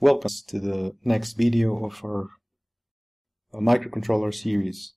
Welcome to the next video of our uh, microcontroller series.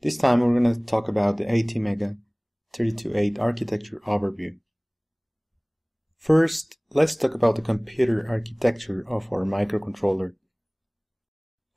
This time we're going to talk about the ATmega 3208 architecture overview. First, let's talk about the computer architecture of our microcontroller.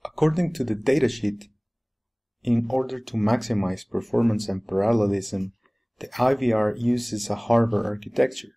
According to the datasheet, in order to maximize performance and parallelism, the AVR uses a Harvard architecture.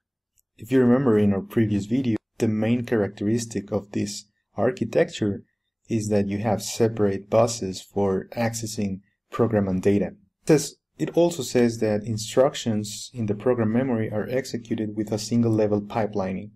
If you remember in our previous video, the main characteristic of this architecture is that you have separate buses for accessing program and data. It also says that instructions in the program memory are executed with a single level pipelining.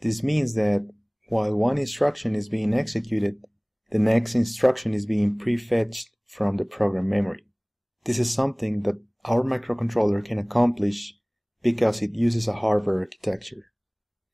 This means that while one instruction is being executed, the next instruction is being prefetched from the program memory. This is something that our microcontroller can accomplish because it uses a Harvard architecture.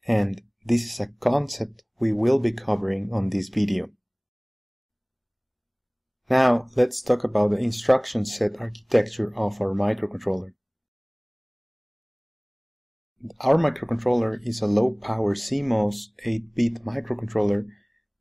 And this is a concept we will be covering on this video. Now let's talk about the instruction set architecture of our microcontroller. Our microcontroller is a low-power CMOS 8-bit microcontroller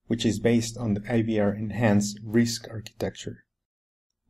which is based on the AVR Enhanced RISC architecture.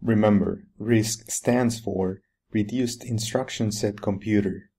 Remember, RISC stands for Reduced Instruction Set Computer.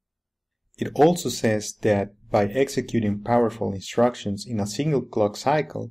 It also says that by executing powerful instructions in a single clock cycle,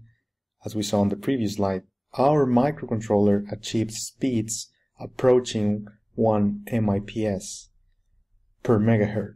as we saw on the previous slide, our microcontroller achieves speeds approaching 1 MIPS per megahertz.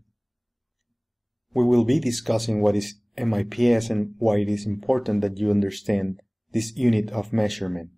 We will be discussing what is MIPS and why it is important that you understand this unit of measurement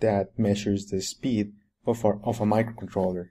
that measures the speed of, our, of a microcontroller.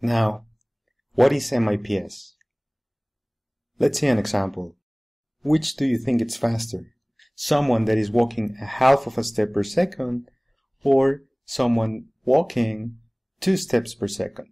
Now, what is MIPS? Let's see an example. Which do you think is faster? Someone that is walking a half of a step per second or someone walking two steps per second?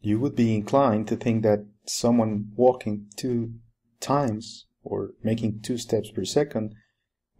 You would be inclined to think that someone walking two times or making two steps per second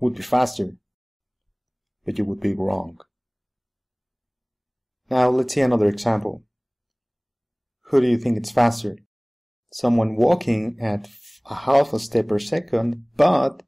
would be faster, but you would be wrong. Now let's see another example. Who do you think it's faster? Someone walking at a half a step per second, but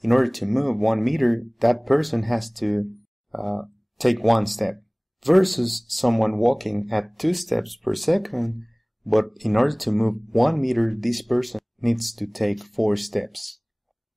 in order to move one meter, that person has to uh, take one step. Versus someone walking at two steps per second, but in order to move one meter, this person needs to take four steps.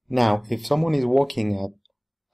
Now, if someone is walking at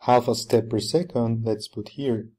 half a step per second, let's put here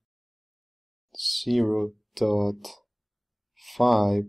0 0.5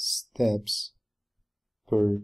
steps per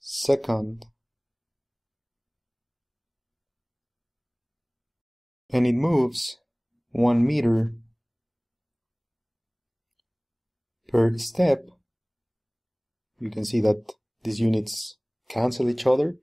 second. And it moves one meter per step. You can see that these units cancel each other.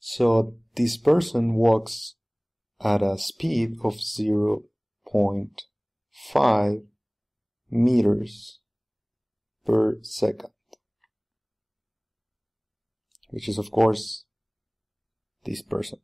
So this person walks at a speed of 0.5 meters per second, which is of course this person.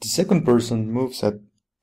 The second person moves at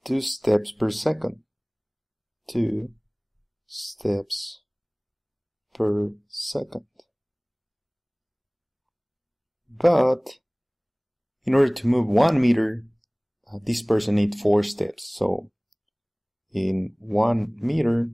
two steps per second, two steps per second. But in order to move one meter, uh, this person needs four steps. So in one meter,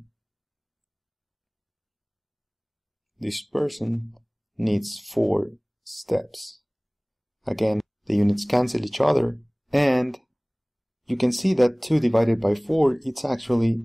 this person needs four steps. Again, the units cancel each other and you can see that 2 divided by 4 it's actually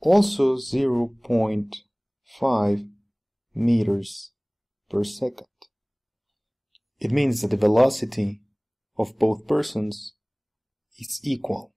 also 0.5 meters per second. It means that the velocity of both persons is equal.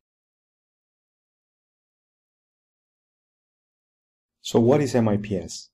So what is MIPS?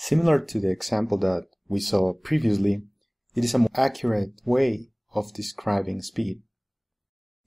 Similar to the example that we saw previously, it is a more accurate way of describing speed.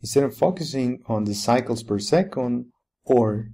Instead of focusing on the cycles per second or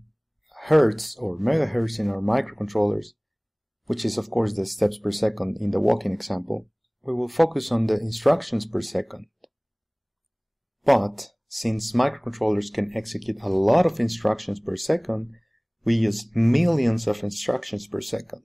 hertz or megahertz in our microcontrollers, which is of course the steps per second in the walking example, we will focus on the instructions per second. But since microcontrollers can execute a lot of instructions per second, we use millions of instructions per second.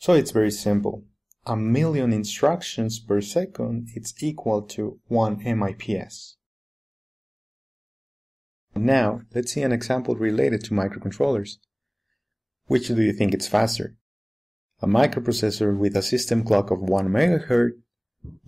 So it's very simple. A million instructions per second is equal to 1 MIPS. Now, let's see an example related to microcontrollers. Which do you think is faster? A microprocessor with a system clock of 1 MHz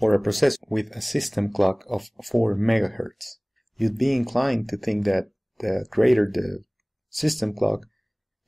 or a processor with a system clock of 4 MHz? You'd be inclined to think that the greater the system clock,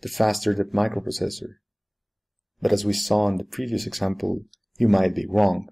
the faster the microprocessor. But as we saw in the previous example, you might be wrong.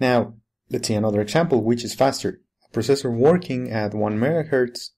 Now, let's see another example which is faster. A processor working at 1 MHz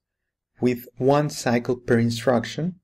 with one cycle per instruction,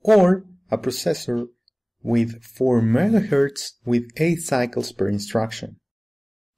or a processor with 4 MHz with 8 cycles per instruction.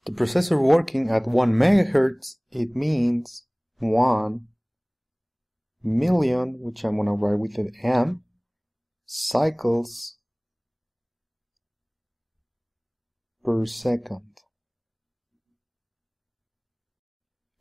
The processor working at 1 MHz, it means 1 million, which I'm going to write with an M, cycles per second.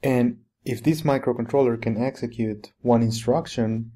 And if this microcontroller can execute one instruction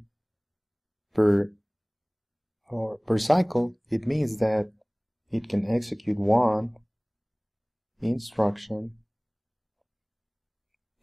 per or per cycle, it means that it can execute one instruction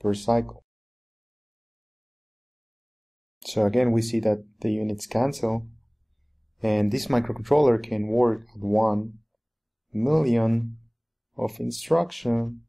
per cycle. So again, we see that the units cancel and this microcontroller can work at 1 million of instruction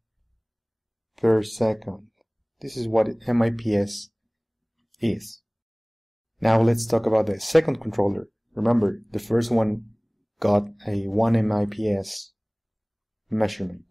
per second. This is what MIPS is. Now let's talk about the second controller. Remember, the first one got a 1 MIPS measurement.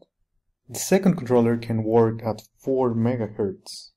The second controller can work at 4 megahertz,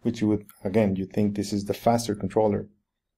which you would, again, you think this is the faster controller.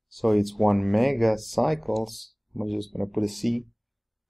So it's 1 mega cycles, I'm just going to put a C,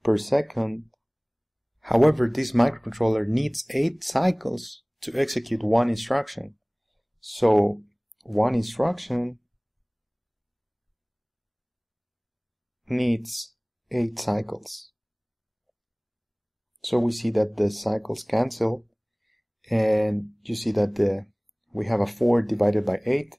per second. However, this microcontroller needs 8 cycles to execute one instruction. So one instruction needs 8 cycles. So we see that the cycles cancel and you see that the we have a 4 divided by 8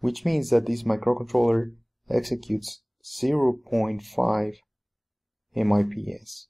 which means that this microcontroller executes 0.5 MIPS.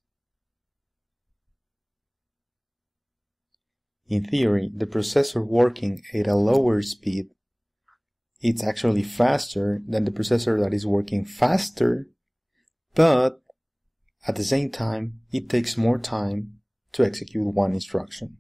In theory, the processor working at a lower speed it's actually faster than the processor that is working faster, but at the same time, it takes more time to execute one instruction.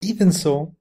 Even so,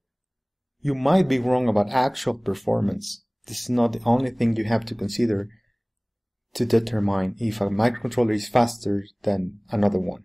you might be wrong about actual performance. This is not the only thing you have to consider to determine if a microcontroller is faster than another one.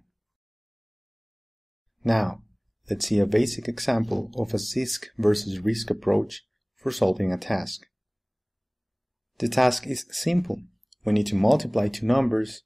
Now, let's see a basic example of a CISC versus RISC approach for solving a task. The task is simple. We need to multiply two numbers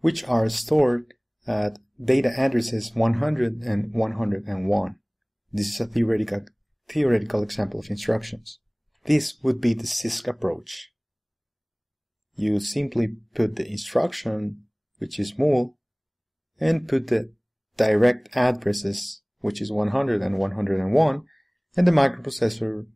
which are stored at data addresses 100 and 101. This is a theoretical, theoretical example of instructions. This would be the CISC approach. You simply put the instruction, which is mul, and put the direct addresses, which is 100 and 101, and the microprocessor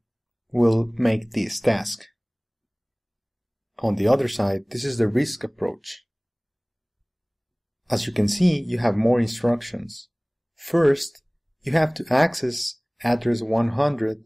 will make this task. On the other side, this is the RISC approach. As you can see, you have more instructions. First, you have to access address 100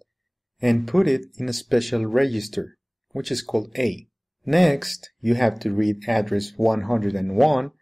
and put it in a special register, which is called A. Next, you have to read address 101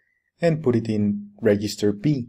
and put it in register B.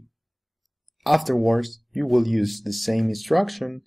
Afterwards, you will use the same instruction,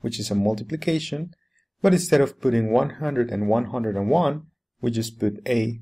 which is a multiplication, but instead of putting 100 and 101, we just put A,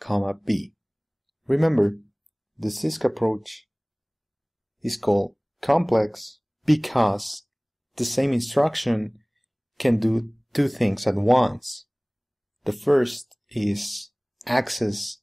comma B. Remember, the CISC approach is called complex because the same instruction can do two things at once. The first is access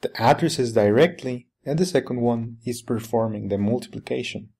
the addresses directly and the second one is performing the multiplication.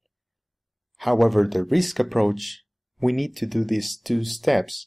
However, the RISC approach we need to do these two steps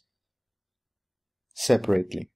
separately.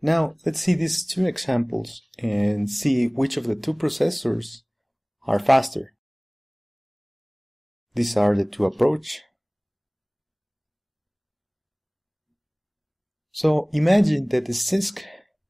Now let's see these two examples and see which of the two processors are faster. These are the two approach. So imagine that the CISC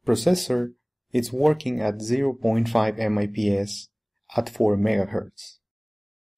processor is working at 0.5 MIPS at 4 MHz.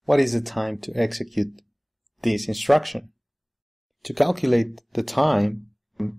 What is the time to execute this instruction? To calculate the time,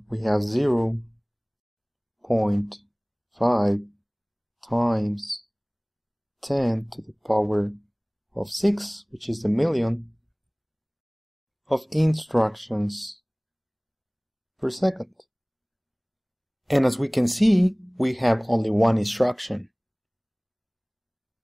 we have 0.5 times 10 to the power of 6, which is the million, of instructions per second. And as we can see, we have only one instruction.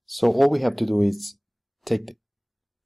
So all we have to do is take the,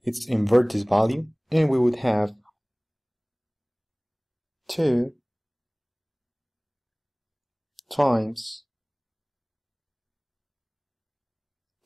its invert this value and we would have 2 times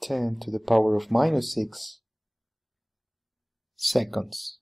10 to the power of minus 6 seconds.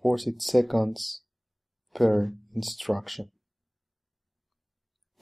40 seconds per instruction.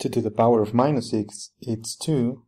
2 to the power of minus 6, it's 2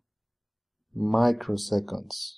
microseconds.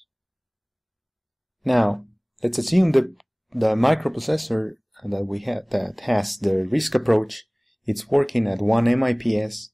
Now, let's assume that the microprocessor that we have that has the RISC approach, it's working at 1 MIPS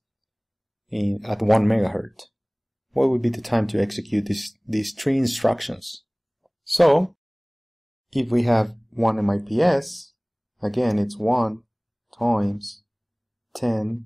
in, at 1 megahertz. What would be the time to execute this, these three instructions? So, if we have 1 MIPS, again it's 1 times 10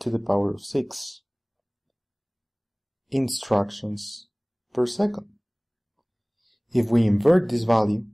to the power of 6 instructions per second. If we invert this value,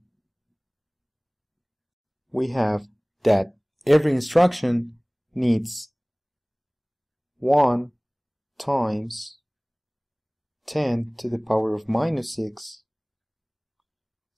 we have that every instruction needs 1 times 10 to the power of minus 6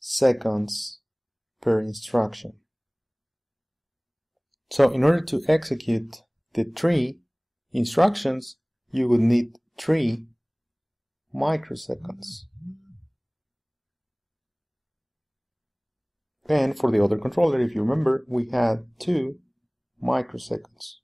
seconds per instruction. So in order to execute the three instructions, you would need three microseconds. And for the other controller, if you remember, we had two microseconds.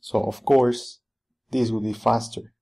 So of course, this would be faster.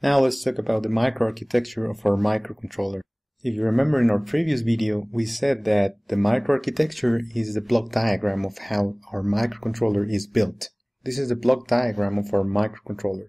Now let's talk about the microarchitecture of our microcontroller. If you remember in our previous video, we said that the microarchitecture is the block diagram of how our microcontroller is built. This is the block diagram of our microcontroller.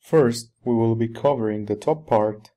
First, we will be covering the top part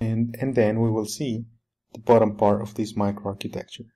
and, and then we will see the bottom part of this microarchitecture.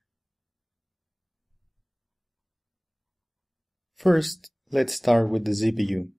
First, let's start with the CPU.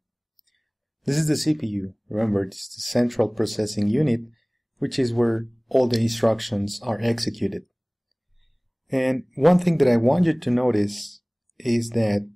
This is the CPU. Remember, is the central processing unit, which is where all the instructions are executed. And one thing that I want you to notice is that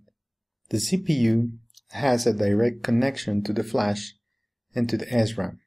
the CPU has a direct connection to the flash and to the SRAM.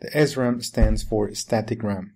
The SRAM stands for static RAM.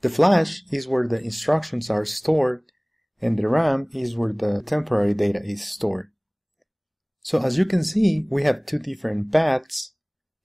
The flash is where the instructions are stored and the RAM is where the temporary data is stored. So as you can see, we have two different paths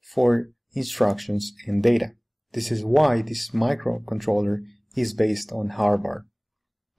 for instructions and data. This is why this microcontroller is based on Harvard.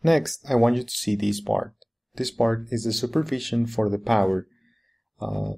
Next, I want you to see this part. This part is the supervision for the power. Uh,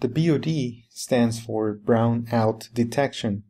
the BOD stands for brown out detection,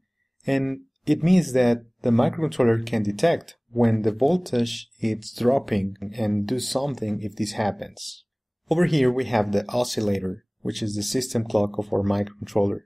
and it means that the microcontroller can detect when the voltage is dropping and do something if this happens. Over here we have the oscillator, which is the system clock of our microcontroller.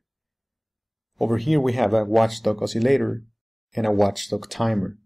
Over here we have a watchdog oscillator and a watchdog timer.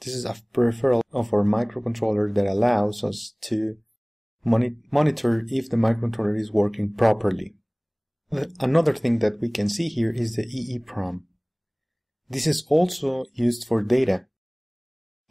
This is a peripheral of our microcontroller that allows us to monitor if the microcontroller is working properly. Another thing that we can see here is the EEPROM. This is also used for data.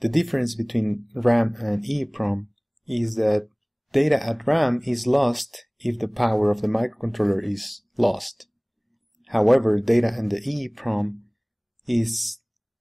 The difference between RAM and EEPROM is that Data at RAM is lost if the power of the microcontroller is lost. However, data in the EEPROM is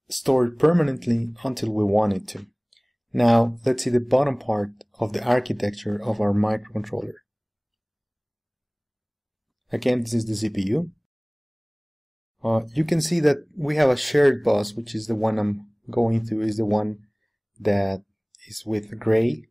stored permanently until we want it to. Now, let's see the bottom part of the architecture of our microcontroller. Again, this is the CPU. Uh, you can see that we have a shared bus, which is the one I'm going through, is the one that is with gray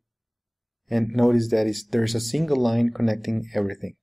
and notice that is there's a single line connecting everything.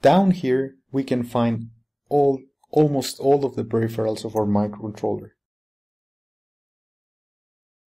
Down here we can find all almost all of the peripherals of our microcontroller.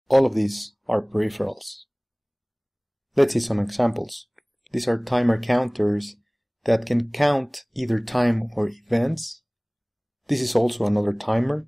All of these are peripherals. Let's see some examples. These are timer counters that can count either time or events. This is also another timer.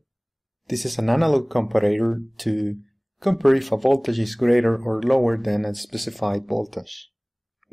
This is an analog comparator to compare if a voltage is greater or lower than a specified voltage.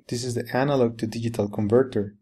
This is the analog to digital converter.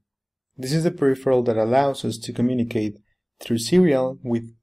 This is the peripheral that allows us to communicate through serial with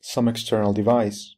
some external device.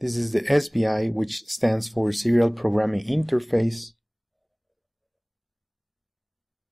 This is the SPI, which stands for Serial Programming Interface.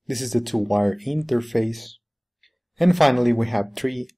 This is the two-wire interface. And finally, we have three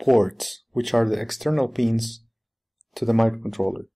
ports, which are the external pins to the microcontroller,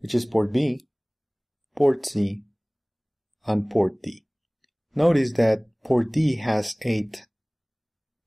which is port B, port C, and port D. Notice that port D has 8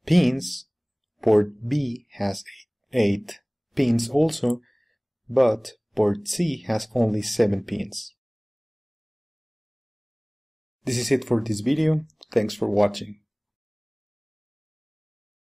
pins, port B has 8 pins also, but port C has only 7 pins. This is it for this video, thanks for watching.